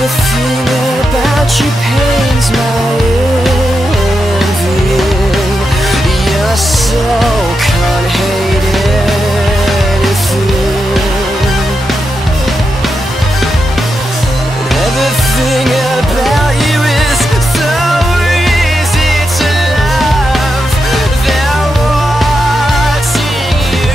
Everything about you pains my